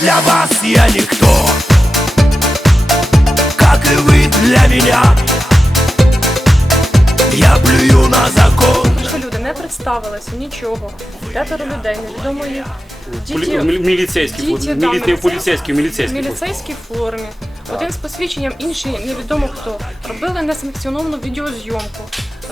для вас я никто Как и вы для меня Я плюю на закон Що люди не представилися, нічого. П'ятеро людей, невідомо їх. Полі- Діти, Міліцейські, діти, міліцейські- поліцейські, в міліцейські. міліцейській формі. Один з посвідченням, інший невідомо хто. Робили несанкціоновану відеозйомку.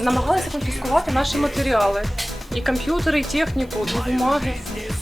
Намагалися конфіскувати наші матеріали. І комп'ютери, і техніку, і бумаги.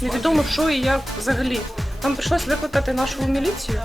Невідомо що і як взагалі. Нам прийшлось викликати нашу міліцію.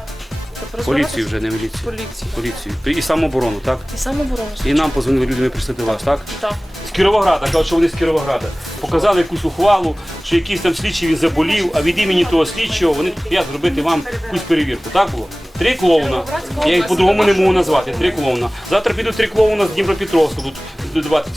Поліцію вже, не міліцію. Поліцію. Поліцію. І самооборону, так? І самооборону. І нам позвонили люди, ми прийшли до вас, так? Так. З Кіровограда, кажуть, що вони з Кіровограда. Показали якусь ухвалу, що якийсь там слідчий він заболів, а від імені того слідчого вони хотять зробити вам якусь перевірку. Так було? Три клоуна. Я їх по-другому не можу назвати. Три клоуна. Завтра підуть три клоуна з Дніпропетровська, тут до 20.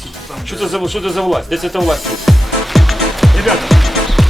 Що це за що це за власть? Де це та власть? Ребята,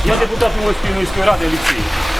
я депутат Мойської міської ради Олексій.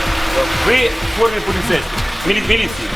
Ви в формі поліцейських, мілі- міліції.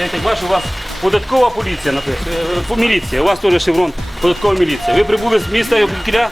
Я так бачу, у вас податкова поліція, наприклад. Е, Міліція, у вас теж шеврон, податкова міліція. Ви прибули з міста Кіля?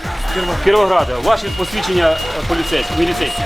Кіровограда. Ваші посвідчення е, поліцейські, міліцейські.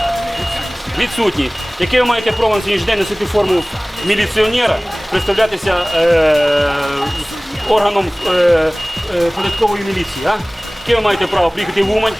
Відсутні. Яке ви маєте право на сьогоднішній день носити форму міліціонера, представлятися е, органом е, е, податкової міліції? А? Яке ви маєте право приїхати в Умань,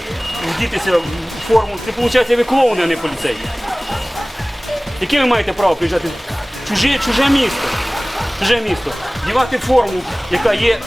вдітися в форму? Це виходить, ви клоуни, а не поліцейські. Яке ви маєте право приїжджати в чуже, чуже місто? Чуже місто. Дівати форму, яка є е,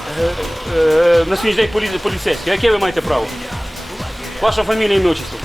е, на сьогоднішній день полі, поліцейська. Яке ви маєте право? Ваша фамілія ім'я отчество?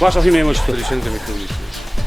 Ваша фамілія ім'я отчество?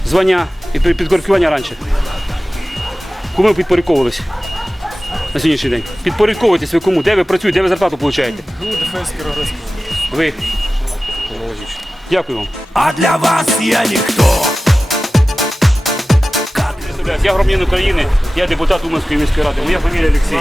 Звання і під- підпорядкування раніше. Кому ви підпорядковувались на сьогоднішній день? Підпорядковуєтесь ви кому? Де ви працюєте? Де ви зарплату получаєте? Ви. Дякую вам. А для вас я никто Представляюсь, Я громадянин України, я депутат Уманської міської ради. Моя фамілія Олексій.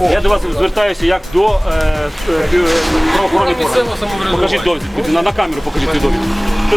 Я до вас звертаюся як до е, е, правоохоронних органів. Покажіть довідку. На, на камеру покажіть цю довідку.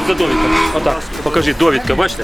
За довідка? Отак. Покажіть довідка, бачите?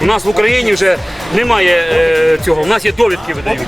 У нас в Україні вже немає е, цього. У нас є довідки видають.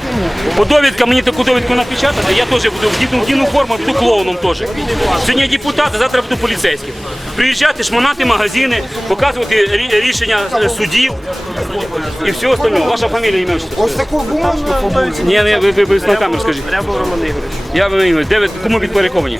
По довідкам мені таку довідку напечатати, я теж буду в дітну форму, буду клоуном теж. Сьогодні я депутат, а завтра буду поліцейським. Приїжджати, шмонати магазини, показувати рі- рішення е, судів і все остальне. Ваша фамілія ім'я? Ось таку бумажну Ні, ні, ви, ви, ви на камеру скажіть. Рябов Роман Ігорович, Я Роман де ви кому підпорядковані?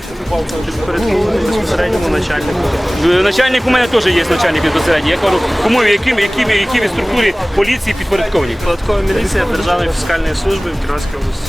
безпосередньому начальнику. Е, Начальник у мене теж є начальник безпосередньо. Я кажу, кому яким, яким, яким ви структурі поліції підпорядковані? Податкова міліція Державної фіскальної служби в Кіровській області.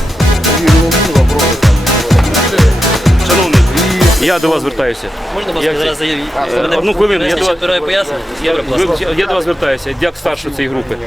Шановний, я до вас звертаюся. Можна вас Як зараз заявити? Одну хвилину, я до вас-. Я, я до вас звертаюся, як старший цієї групи.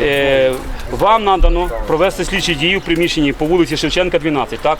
Е, вам надано провести слідчі дії в приміщенні по вулиці Шевченка, 12, так?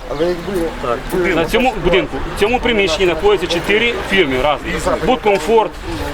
На цьому будинку, в цьому приміщенні знаходяться чотири фірми разні. Будкомфорт,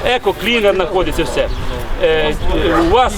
Екоклінер знаходиться все. Е, у вас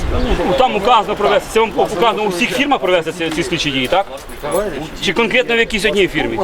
там указано провести, це вам указано у всіх фірмах провести ці, ці слідчі дії, так? Чи конкретно в якійсь одній фірмі?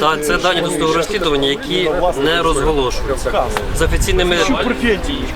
Так, це дані досудового розслідування, які не розголошуються. З офіційними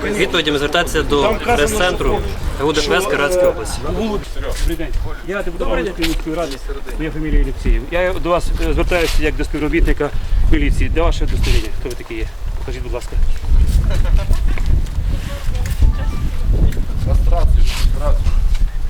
відповідями звертатися до прес-центру ГУДПС Кіровської області. Я депутат міської ради. Моя фамілія Олексієв. Я до вас е, звертаюся як до співробітника міліції. Де ваше удостоверення? Хто ви такі є? Покажіть, будь ласка.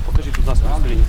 Покажіть, будь ласка, удостоверення.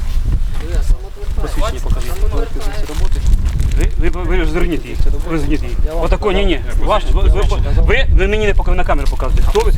Посвідчення покажіть. Ви, ви, ви розверніть її. Розверніть її. Отако, ні, ні. Ваш, ви, ви, ви, ви мені не на камеру показуєте. Хто ви?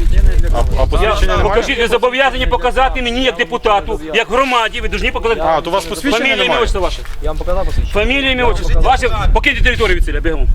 Я, покажіть, ви зобов'язані показати мені як депутату, як громаді, ви повинні показати. А, то у вас посвідчення Фамілія, ім'я, немає? отчество ваше. Я вам показав посвідчення. Фамілія, ім'я, отчество. Ваше, покиньте територію від селя, бігом.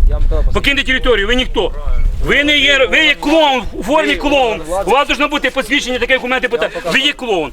Покиньте територію, ви ніхто. Ви не є, ви є клоун, у формі клоун. У вас повинно бути посвідчення, таке, як у мене депутат. Ви є клоун.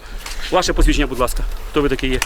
Ваше посвідчення, будь ласка. Хто ви такий є?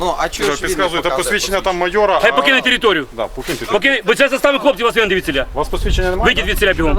Ну, а чого ж підказуєте посвідчення там майора? Хай а- покине територію. Да, покиньте. Покине, бо це застави хлопців вас вигнати від селя. У вас посвідчення немає? Вийдіть від селя бігом.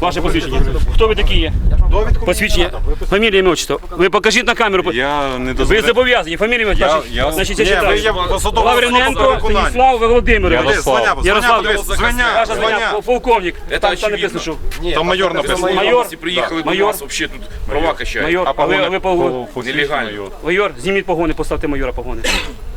Ваше посвідчення. Хто ви такі є? Довідку? Посвідчення. Фамілія, ім'я, отчество. Ви покажіть на камеру. Я не Ви дозволяю. зобов'язані. Фамілія, ім'я, Я- значить, я- значить, я Ні, ви є посадова особа Лавриненко. Станіслав Володимирович. Де, звання, Ярослав, звання, подивись, звання, Ваше звання, звання. полковник. Там, там очевидно. написано, що Там майор написано. майор, приїхали майор. до нас, взагалі тут права качають. майор, а ви, ви погони. Нелегально. майор. Майор, зніміть погони, поставте майора погони. one.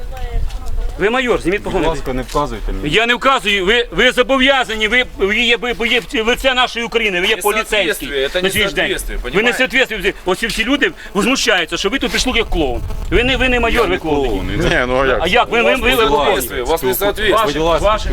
Ви майор, зніміть погони. Будь ласка, не вказуйте мені. Я не вказую, ви, ви зобов'язані, ви, ви, є, ви, ви є лице нашої України, ви є поліцейські. Це день. несоответствие, Ви не понімаєте? соответствуєте. Ось ці всі люди возмущаються, що ви тут прийшли як клоун. Ви не, ви не майор, ви клоун. Ні, ну а як? А як? Ви, ви, ви, ви, клоун. Несоответствие, У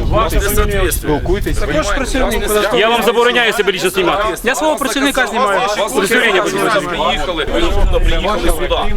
вас Несоответствие. Спілкуйтесь. Також працівник Я вам забороняю себе лічно знімати. Я свого працівника знімаю. Удостоверення, будь ласка. приїхали, ви приїхали сюди.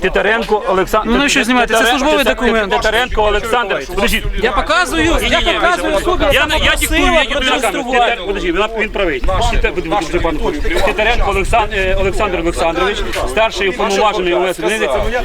Титаренко Олександр. Ну, навіщо знімати? Це службовий документ. Титаренко Олександр. Подождіть. Я показую, я показую особі, Я, яка я диктую, я попросила диктую на камеру. продемонструвати. Титар- Подожди, він, він правий. Титар- будь- будь- будь- пан Коля. Титаренко Олександр, е, Олександр Олександрович, старший уповноважений ОС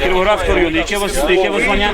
Кіровоградського району. Яке вас, яке вас звання?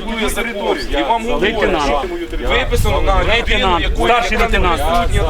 І вам Лейтенант. виписано на людину, Лейтенант, якої старший лейтенант.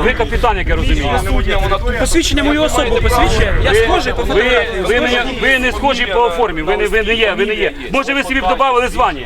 Ви капітан, як я розумію. присутня, вона тут. Посвідчення мою особу посвідчує. Я схожий по Ви, фотографії. ви не схожі по формі, ви не, ви не є, ви не є. Може ви собі б додали звання?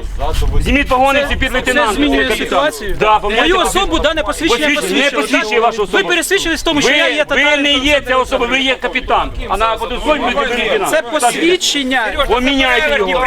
Зніміть погони ці під лейтенант. Це змінює ситуацію. Да, поміняйте Мою особу дане посвідчення Посвідчення не посвідчує. посвідчує вашу особу. Ви пересвідчились в тому, що Ви, я є ви татарин. не є ця особа, ви є капітан. А на водозволь ви лейтенант. Це посвідчення. Поміняйте його.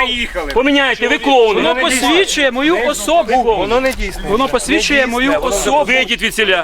Поміняйте, ви клоун. Воно посвідчує мою особу. Воно не дійсне. Воно посвідчує мою особу. Вийдіть від селя.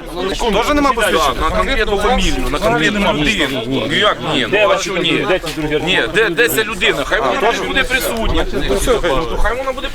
Теж нема посвідчення? На конкретну фамілію, на конкретну людину. Ну як ні? Ну а що ні? Де ці друзі? Ні, де, де ця людина? Хай вона буде присутня. Ну, Хай вона буде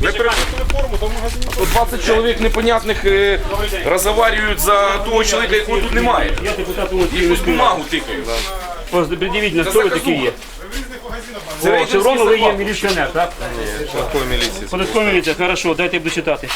Ви перепутали форму, там магазин. 20 чоловік непонятних е, розговарюють за того чоловіка, якого тут немає. Я депутат І якусь бумагу тикають. Пред'явіть на хто ви такі є. Це О, рейдерський Шевронов ви є захват. міліціонер, так? Такої міліції. Податковая міліція, хорошо, дайте я буду читати.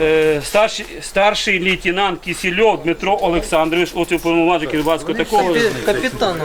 Е, старший, старший лейтенант Кисельов Дмитро Олександрович, оце уповноважений Кіровоградського такого. Капітан.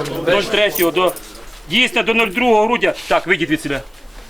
03 до дійсно до 02 грудня. Так, вийдіть від селя.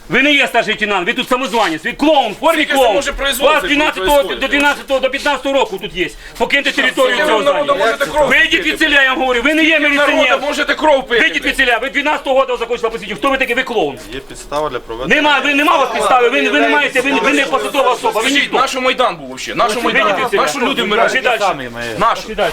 Ви не є старший лейтенант, ви тут самозванець, ви клоун, формі Скільки це клоун. може вас 12 происходить? до 12 до 15 року тут є. Покиньте територію цього народу здання. можете кров Вийдіть від селя, я вам говорю, ви не є міліціонер. можете кров Вийдіть від пити. селя, ви 12 року закончили посвідчення. Хто ви такий? Ви клоун. Є підстава для проведення. Нема, ви нема вас підстави, ви, ви не маєте, ви, ви не посадова особа, ви Скажіть, ніхто. наш Майдан був взагалі, наш Вийдіть Майдан, від наші люди вмирають. Пішли далі. Наш. Пішли далі.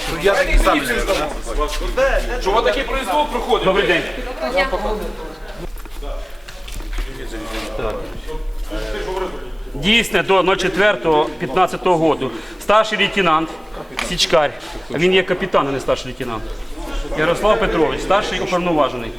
Що ви такий произвол проходить? Добрий день. Дійсне до 04.15 року. Старший лейтенант Січкар, він є капітан, а не старший лейтенант. Ярослав Петрович, старший уповноважений.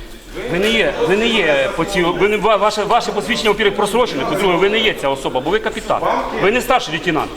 Ви не є, ви не є по цій, ви не, ва- ваше, ваше посвідчення во просрочене, по-друге, ви не є ця особа, бо ви капітан. Ви не старший лейтенант.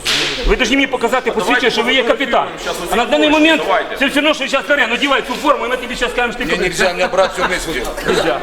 Ви повинні мені показати посвідчення, що ви є капітан. А на даний момент це все одно, що зараз Карен, надівай цю форму, і ми тобі зараз скажемо, що ти капітан. Нельзя не брати цю мислі. Нельзя.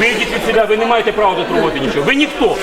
Вийдіть від селя, ви не маєте права тут робити нічого. Ви ніхто.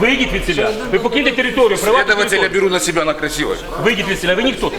Вийдіть від селя. Ви покиньте територію, приватну Следователя територію. беру на себя на красивость. Вийдіть від селя, ви ніхто. тут.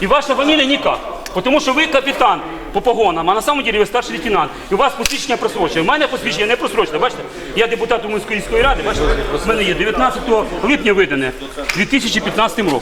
І ваша фамілія ніяк. Тому що ви капітан по погонам, а на самом деле ви старший лейтенант. І у вас посвідчення просрочене. У мене посвідчення не просрочене. Бачите? Я депутат Уманської міської ради, бачите? У мене є 19 липня видане 2015 роком.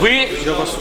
Ви,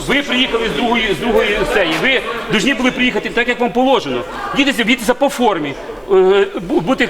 ви приїхали з другої, з другої сеї. Ви повинні були приїхати так, як вам положено. Дітися, дітися по формі. Е, Бути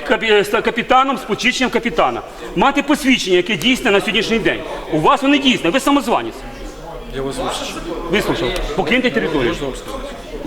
капітаном з посвідченням капітана. Мати посвідчення, яке дійсне на сьогоднішній день. У вас воно дійсне, ви самозванець. Я вас вислушав. Вислухав. Покиньте територію.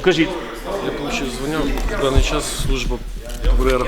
Можна вам сказати? Кажіть. Я отримав звання. В даний час служба.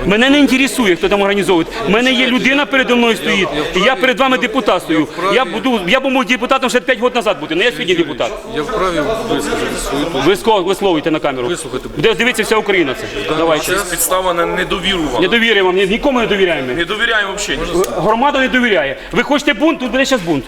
Мене не інтересує, хто там організовує. У мене є людина передо мною стоїть, і я перед вами депутат стою. Я буду, я був депутатом ще 5 років назад бути, але я сьогодні депутат. Я вправі висказати свою точку. Ви ско- висловуйте на камеру. Вислухайте. Буде дивитися вся Україна це. Давайте. Підстава на недовіру вам. Не довіряємо вам, ні- нікому не довіряємо. Не довіряємо взагалі. Громада не довіряє. Ви хочете бунт, тут буде зараз бунт.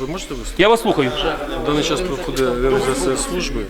Ви можете вислухати? Я вас слухаю. В даний час проходить реалізація служби.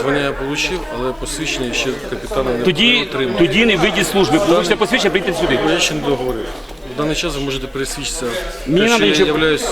Звання я отримав, але посвідчення ще капітана не Тоді, отримав. тоді не вийдіть з служби. Получите посвідчення, прийдіть сюди. Я ще не договорив. В даний час ви можете пересвідчитися, Мені надо я нічого- являюсь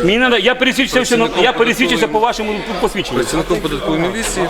е, Мені надо, я пересвідчився, все, ну, я пересвідчився по вашому посвідченню. працівником податкової міліції,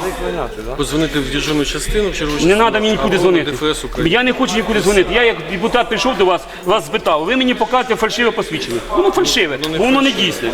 подзвонити в дежурну частину, в чергову Не треба мені нікуди дзвонити. ДФС України. Я не хочу нікуди дзвонити. Я як депутат прийшов до вас, вас спитав, ви мені покажете фальшиве посвідчення. Воно фальшиве, бо воно не дійсне.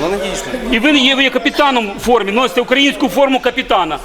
І ви є, ви є капітаном в формі, носите українську форму капітана.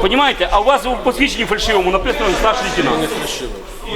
Понімаєте? А у вас у посвідченні фальшивому написано старший лейтенант.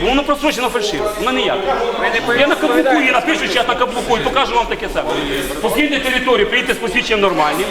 Бо воно просрочено фальшиво. Воно ніяк. Я на каблуку, я напишу зараз на каблуку і покажу вам таке саме. Покиньте територію, приїдьте з посвідченням нормальним,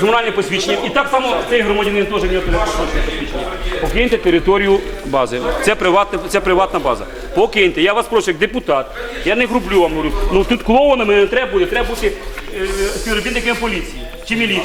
з моральним посвідченням. І так само цей громадянин теж в нього просрочене посвідчення. Покиньте територію бази. Це приватна, це приватна база. Покиньте. Я вас прошу, як депутат. Я не грублю вам говорю. Ну тут клоунами не треба бути, треба бути е, співробітниками поліції чи міліції.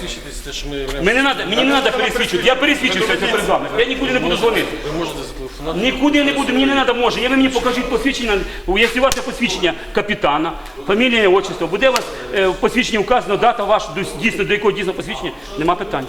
Свідчитись те, що ми являємося. Мені не треба, мені не треба пересвідчувати. Я пересвідчився це перед вами. Я нікуди не буду дзвонити. Ви можете зателефонувати. Нікуди не буду, мені не треба може. Я ви мені покажіть посвідчення. Якщо у вас є посвідчення капітана, фамілія, отчество, буде у вас е, в посвідченні вказано дата ваша, дійсно до якого дійсно посвідчення, нема питань.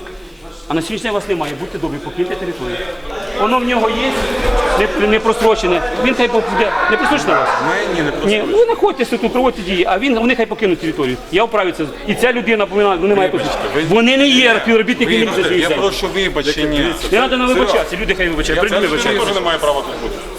А на сьогоднішній день вас немає, будьте добрі, покиньте територію. Воно в нього є, не, не просрочене. Він хай буде. Не просрочене у вас? Ні, не Ні, ви знаходьтеся тут, проводьте дії, а він вони хай покинуть територію. Я вправлю це. І ця людина повинна не має посвідчення. Вони не є співробітники міліції. Я прошу вибачення. Не треба не вибачатися, люди хай вибачають. Прийдуть вибачатися. не маю права тут бути.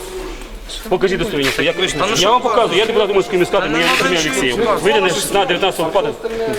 Покажіть достойність. Я, я вам показую, я депутат Думської міськради, мене Андрій Олексєєв. Вийде на 16 19 листопада.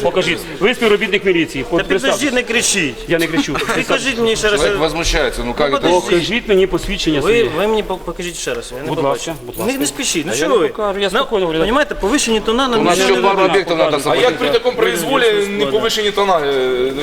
Покажіть. Ви співробітник міліції. Підождіть, не кричіть. Я не кричу. Покажіть мені ще раз. Человек возмущается, ну как это? Покажіть мені посвідчення Ви, своє. ви мені по- покажіть ще раз. Я не Будь побачив. ласка, будь Не, ласка. не спішіть, ну я що не ви? покажу, я Ну, спокійно говорю. Понімаєте, повищені тона нам У нас нічого еще не пару дадуть. объектов надо А собрать. як при таком произволе не повышение тона?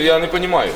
Я не понимаю.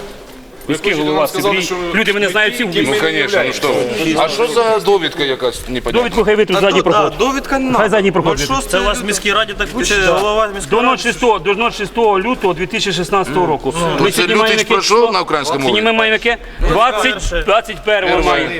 Міський голова Сибрій. Люди мене знають всі в Ну, місті. конечно, ну что вы. А что за довідка якась непонятна? Довідку хай витруть задній Да, проход. довідка не Хай задній проход. Це у вас в міській раді так пише голова міської До ради. 06, до 06 лютого 2016 року. Ми Ну, це сьогодні маємо лютий яке пройшов число? на українській мові? Сьогодні ми маємо яке? 20, 21 маємо.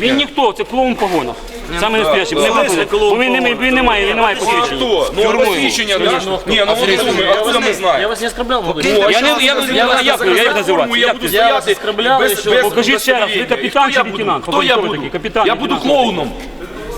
Він ніхто, це клоун в погонах. Саме настоящий. Не смислі клоун Бо він не має- він не має, він не має посвідчення. Хто? Ну, посвідчення, да? Ні, ну вот думаю, откуда ми знаємо? Я вас не оскорблял, Володя. Я не я, я, я, як ви- як називати? Я Як буду ви- стояти оскорбляв, без, що? без Покажіть ще раз, ви капітан чи я лейтенант? Хто я буду? такий? Капітан, Я буду лейтенант. клоуном.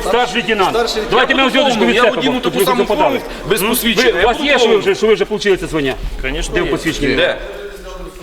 Старший лейтенант. Давайте ми буду взяли клоуном. від Я щоб таку ви саму форму без Ви- посвідчення. У вас є, що ви вже, що ви вже отримали це звання? Звісно, Де посвідченні? Де?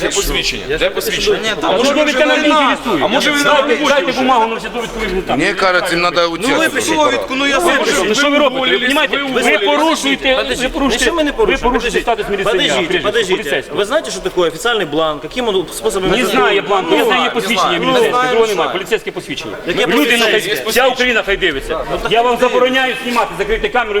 Де посвідчення? Де посвідчення? А може довідка нам не інтересує? А може ви Дайте- нам не Дайте бумагу на всі довідку ви там. Мне кажется, им надо уйти. Ну випишіть довідку, ну я випишу. Ну що ви робите? Ви розумієте, ви порушуєте, ви Подождите, порушуєте, ничего мы не ви порушим. порушуєте статус міліціонера. Подождите, прежде всего, подождите. поліцейського. Вы знаете, что такое официальный бланк? Каким он способом... Не знаю я бланку, я знаю є посвідчення Ну, міліцейське, знаю, другого знаю. немає, поліцейське посвідчення. Яке Люди поліцейське? нехай, вся Україна хай дивиться. Я вам забороняю знімати, закрити камеру,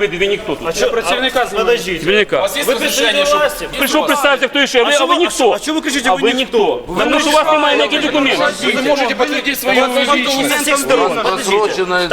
ви ви ніхто тут. Что, працівника Подождите. Керівника. Вы пришли власти. Прийшов представитися, хто і що, а ви, а ви ніхто. А что вы кричите, А вы ви ніхто. Тому що у вас немає ніяких документів. Вы не можете подтвердить свою личность. со всех сторон. Просроченная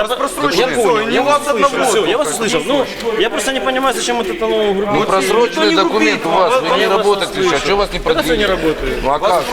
Я понял, я вас услышал. Все, я вас услышал. Ну, я просто не понимаю, зачем вот это ну, грубо. Ну, просроченный документ у вас, вы не работаете сейчас, что вас не продлили? не работает? Ну, а как?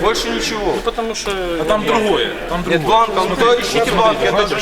Больше ничего. Потому что... Там другое. Там другое. бланка, ну то ищите бланки, это же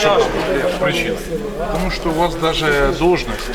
Причина. Потому что у вас даже должность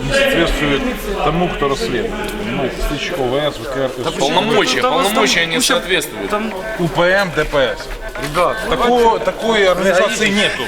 не соответствует тому, кто расследует. Понимаете, Сличко ВС, ВКР, Полномочия, полномочия не соответствуют. УПМ, ДПС. Ребят, такой, такой организации нету.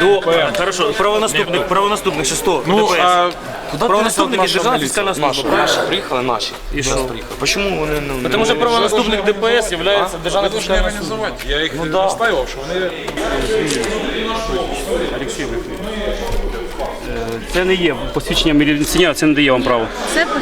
До, хорошо, правонаступник, правонаступник, що 100, Ну, ДПС. а правонаступник і Державна фіскальна служба. Наши приехали, наши. І що? Почему вони не... Тому що правонаступник ДПС Державна вы должны организовать. Я их настаивал, что они Олексій Це не є посвідчення міліціонера, це не дає вам право.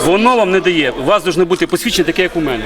Воно вам не дає. У вас повинно бути посвідчення таке, як у мене.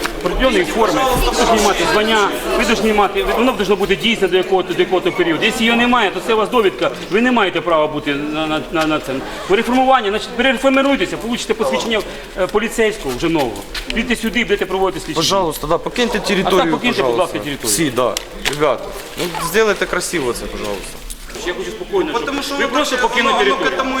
Определеної форми, ви повинні мати звання, ви повинні мати, воно повинно бути дійсне до якого до якого періоду. Якщо його немає, то це у вас довідка. Ви не маєте права бути на, на, на, на це. По реформуванню, значить, перереформируйтеся, получите посвідчення е, поліцейського вже нового. Підете сюди, будете проводити слідчі. Пожалуйста, да, покиньте А так покиньте, будь пожалуйста. ласка, територію. Всі, да. Ребята, ну сделайте красиво це, пожалуйста. Я хочу спокійно, щоб Потому что ви просто так- покинути оно- оно територію. к этому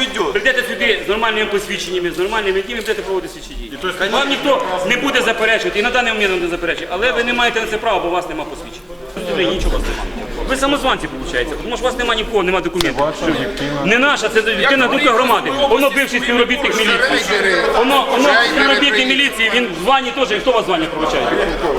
идет. Прийдете сюди з нормальними посвідченнями, з нормальними діями, будете проводити слідчі дії. Вам ніхто не буде заперечувати, і на даний момент не заперечує, але ви не маєте на це права, бо у вас немає посвідчення. Тут Нічого у вас немає. Ви самозванці, виходить, тому що у вас немає нікого, немає документів. Не наша, це людина думка громади. Воно бивший співробітник міліції. Воно, воно співробітник міліції, він в званні теж, хто вас в званні пробачає?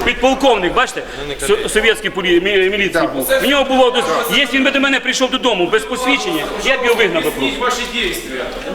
Підполковник, бачите, Со- совєтський міліції був. В нього було, дос- якщо він би до мене прийшов додому без посвідчення, я б його вигнав би просто. Ваші дії.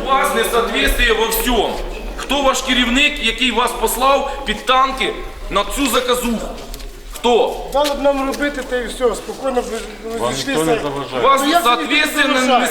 У вас несоответствие во всьому. Хто ваш керівник, який вас послав під танки на цю заказуху? Хто? Дали б нам робити те і все, спокійно б розійшлися. Вас Ну, соответственно, не не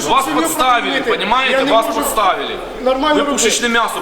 щоб Вас сім'ю подставили, прокормити. понимаете? Не Вас можу подставили. нормально Ви робити. пушечне м'ясо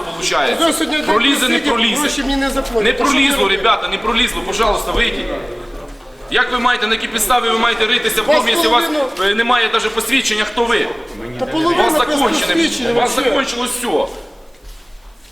Ви сьогодні день Пролізе, не просидів, пролізе. Мені не заплатять. Не Та що пролізло, ви ребята, не пролізло, пожалуйста, вийдіть. Як ви маєте, на якій підставі ви маєте ритися в Вас домі, якщо у вас половину- е, немає навіть посвідчення, хто ви? Та У половина вас без закончено, посвідчення у вас вообще. закончилось все.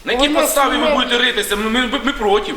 На якій підставі ви будете ритися? Ми, ми, ми проти.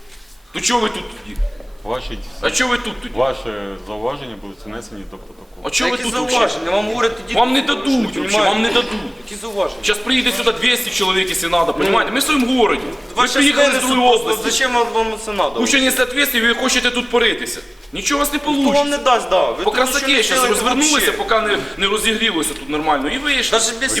То чого ви тут тоді? Ваші, А чого ви тут тоді? ваші зауваження будуть занесені до протоколу. А чого ви Які тут зауваження? Вам говорять, тоді... Вам не дадуть, вообще, вам не дадуть. Які зауваження? Зараз приїде сюди 200 чоловік, якщо надо, понимаете? Ми в своєму городі. Ви приїхали з другої області. Зачем вам вам це надо? Ви що не соответствие, ви хочете тут поритися. Нічого у вас не Хто вам вийде. не дасть, да. Ви По тут нічого красоті зараз розвернулися, вообще. поки не, не розігрілося тут нормально. І вийшли. Даже без і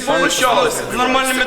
з нормальними-.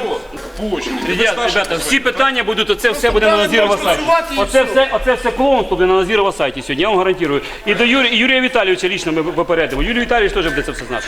Ребята, ребята, всі питання будуть, оце все буде на Назірова сайті. Оце все. оце все клоунство буде на Назірова сайті сьогодні, я вам гарантую. І до Юрія, і Юрія Віталійовича лічно ми попередимо. Юрій Віталійович теж буде це все знати.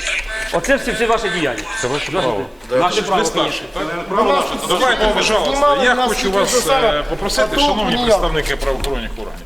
Оце всі, всі ваші діяння. Це ваше право. Наше право, звісно. Давайте, пожалуйста, я хочу вас е, попросити, шановні представники правоохоронних органів.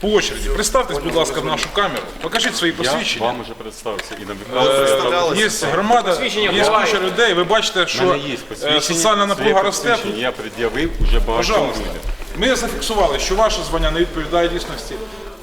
По очереді, представтесь, будь ласка, в нашу камеру, покажіть свої Я посвідчення. вам уже представився і на Є громада, є куча людей, ви бачите, У що мене є е, посвідчення, соціальна напруга своє росте. посвідчення Я пред'явив уже багатьом Пожалуйста. людям. Ми зафіксували, що ваше звання не відповідає дійсності.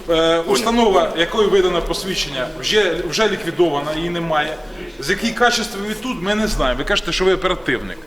Е, установа, якою видано посвідчення, вже, вже ліквідована, її немає. З якій качестві ви тут, ми не знаємо. Ви кажете, що ви оперативник.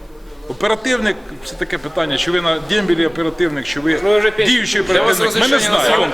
Оперативник це таке питання, чи ви на дембілі оперативник, чи ви діючий оперативник. Ми не знаємо.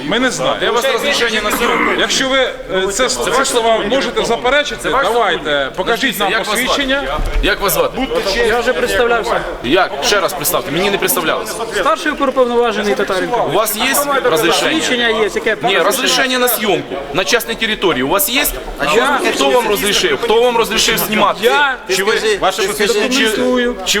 Ми не знаємо. вас розрішення на зйомку? Якщо ви е, це, це слова можете заперечити, давайте, покажіть нам Як вас звати? посвідчення. Як вас звати? Я вже представлявся. Як? Ще раз представте, мені не представлялися. Старший оперуповноважений Татаренко. У вас є розрішення? Є, яке Не, разрешение на съемку на частной территории у вас есть? Я... Кто вам разрешил? Кто вам разрешив знімати? Я Чи ви, ваше посвідчення? Чи, чи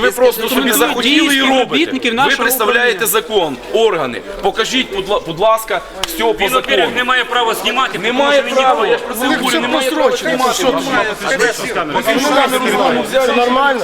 ви просто собі захотіли і робите? Ви представляєте закон, органи. Покажіть, будь, ласка, все по Він, не має права знімати, Немає права, я ж про це говорю, немає права знімати. Це? Нормально.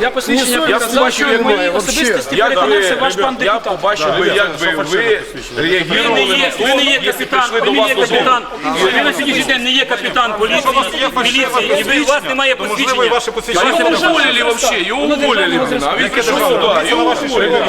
Я посвідчення показав, що побачив, особистості Як ви, переконався ваш пан я побачив як ви реагували на то, якщо прийшли до вас додому. ви на сьогоднішній день не є капітан поліції, міліції, і у вас немає посвідчення. Його уволили вообще, його уволили. блин. А він пішов сюди, його уволили.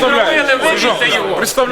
Зробили,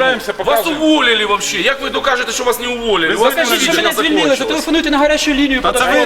вивізьте Вас показуємо. уволили вообще. Як ви докажете, що вас не уволили? У вас Скажіть, що мене звільнили, закончилось. зателефонуйте на гарячу лінію. Це ви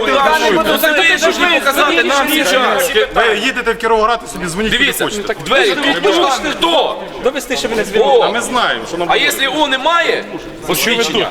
вирішили показати нам зараз. Ви їдете в Кіровоград і собі дзвоніть куди Дивіться, хочете. двері, хто? Хто? Довести, що мене звільнили. О, Ми знаємо, що нам А якщо он не має посвідчення,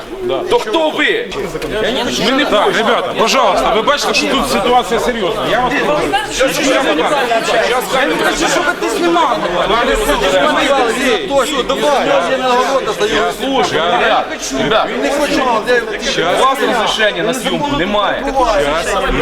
то хто ви? Ми не Так, ребята, пожалуйста, ви бачите, що тут ситуація серйозна. Я вас Слушай, ребят, у вас разрешения на съемку немає.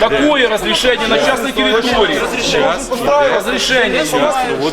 Какое разрешение на частной территории? Разрешение.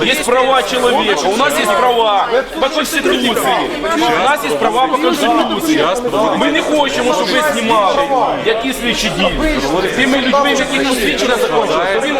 Есть права человека. У нас есть права по Конституции. У нас есть права по Конституції. Ми не хочемо, щоб ви знімали, які слідчі дії. Тими людьми, в яких посвідчення закончилось, то він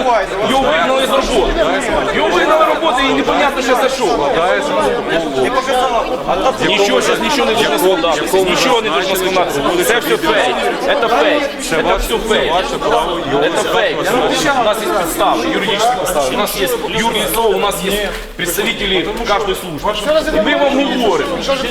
його вигнали з роботи. Його вигнали з роботи і непонятно, що за що. Нічого, зараз нічого не должно складатися. Нічого не должно складатися. Це все фейк. Це фейк. Це все фейк. Це фейк. У нас есть подставы, юридические подставы. У нас есть юрлицо, у нас есть представители каждой службы. И мы вам говорим,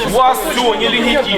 у вас все нелегитимно.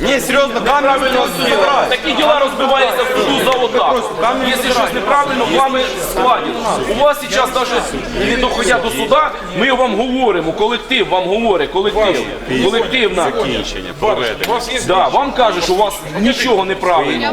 Ні, серйозно, Да, правильно сделано. Такі діла розбиваються в суду за отак. Якщо щось неправильно, вами складено. У вас зараз навіть не доходя до суда, ми вам говоримо, колектив вам говорить, колектив. Колективна. Закінчення, проведення. Да, вам кажуть, що у вас нічого неправильно.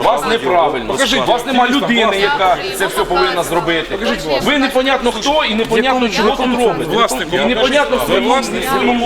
У вас неправильно. У вас нема людини, яка це все повинна зробити. Ви непонятно хто і непонятно чого тут робите. І непонятно своїм власник? своїм.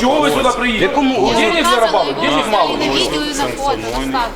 Чого ви сюди приїхали? Денег заробили? Денег мало.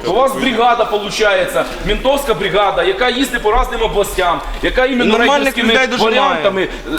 У вас бригада получається, ментовська бригада, яка їздить по різним областям, яка іменно Нормальних рейдерськими людей дуже варіантами е,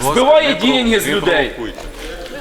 збиває деньги з людей.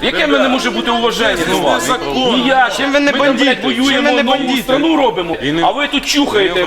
Яке в мене може бути уваження до вас? Ніяк. Чим ви не Ми там, бандити? воюємо, не нову бандити? страну робимо, не- а ви тут чухаєте.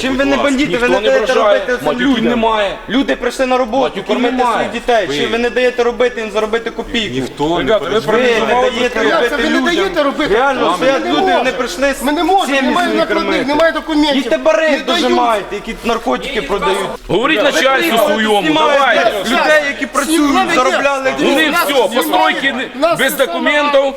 Чим ви не бандити? Ви не даєте робити цим людям. немає. Люди прийшли на роботу, кормити своїх дітей. Чим ви не даєте робити їм заробити копійку? Ніхто не ви Ви не даєте робити ви не людям. даєте робити? Реально, стоять не люди, вони прийшли Ми не можемо, немає накладних, немає документів. Їдьте дають. дожимайте, які наркотики продають. Говоріть начальству своєму, давайте. людей, які працюють, заробляли Вони все, постройки без це документів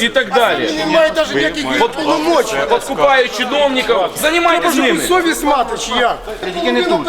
і так далі. Немає навіть ніяких повномочий. Подкупають чиновників. Займайтесь ними. Совість мати чи як? Тільки не тут,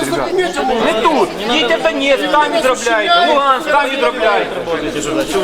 Не тут. Їдьте в Донецьк, там відробляйте. Луганськ, там відробляйте.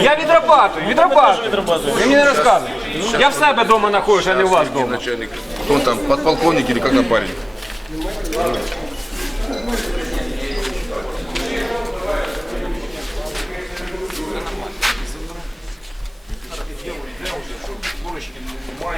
Я відрабатую, відрабатую. Ви мені не розказуєте. Я в себе вдома знаходжусь, а не у вас вдома. Начальник. Он там, подполковник или как там парень?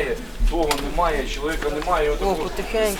Немає, того немає, чоловіка немає.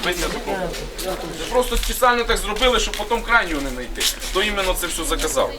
Спиться такого. Це Просто спеціально так зробили, щоб потім крайнього не знайти. Хто іменно це все заказав?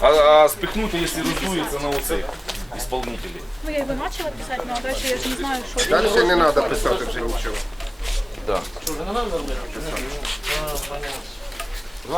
А, а спихнути, якщо роздується на оцих ісполнителів. Ну, я его начала писать, но дальше я же не знаю, что... Далі не треба писати вже нічого.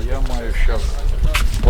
Я маю зараз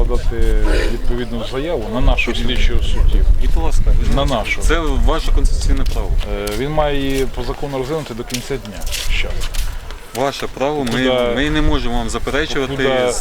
подати відповідну заяву на нашу слідчого суддю. Будь ласка, На нашу. це ваше конституційне право. Е, Він має її по закону розглянути до кінця дня. Щас. Ваше право, ми, Куда- ми не можемо вам заперечувати. Кое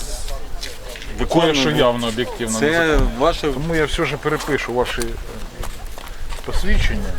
що виконуємо. явно об'єктивно. Це незаконно. ваше. Тому я все ж перепишу ваші е, посвідчення.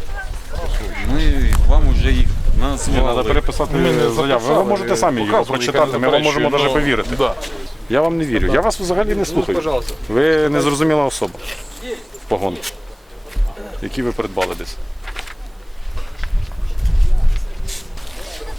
Ми вам вже їх Треба переписати Ми заяву. Ви можете самі його прочитати, ми вам можемо навіть повірити. Да. Я вам не вірю. Я вас взагалі не слухаю. Ви незрозуміла особа в погон, які ви придбали десь.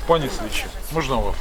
Пані слідчі, можна вас?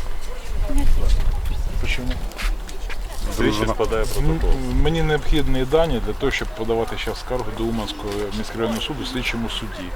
Складає протокол. Мені необхідні дані для того, щоб подавати зараз скаргу до Уманського міськрайонного суду слідчому судді.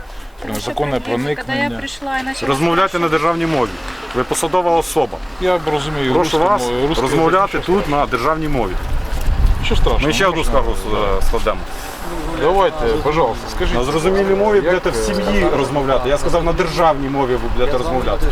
Про незаконне Когда я проникнення. пришла и начала... Розмовляйте на державній мові. Ви посадова особа. Я б розумію, Прошу вас русською розмовляти тут на державній мові. Що страшного? Ми ще одну можна? скаргу е, складемо. Давайте, пожалуйста, скажіть. На зрозумілій мові Як, будете в сім'ї розмовляти. Я сказав, на державній мові ви будете розмовляти.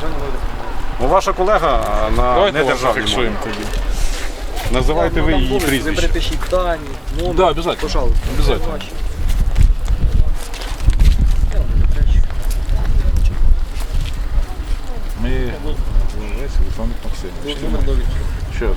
Ну, ваша колега а, на Давайте вас недержавній мові. зафіксуємо тоді. Називайте ви її прізвище. Да, обязательно. Пожалуйста. Обязательно. Максимович. Щас.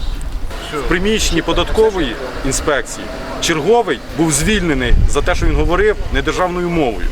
В приміщенні податкової інспекції черговий був звільнений за те, що він говорив недержавною мовою.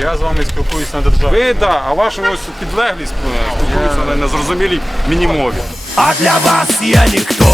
Я з вами спілкуюся на державі. Ви, да, а ваші ось підлеглі сп- спілкуються на незрозумілій мінімові. А для вас я никто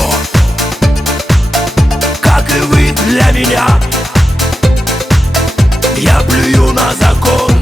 Как и вы для меня Я плюю на закон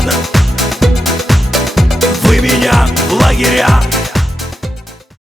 Вы меня в лагеря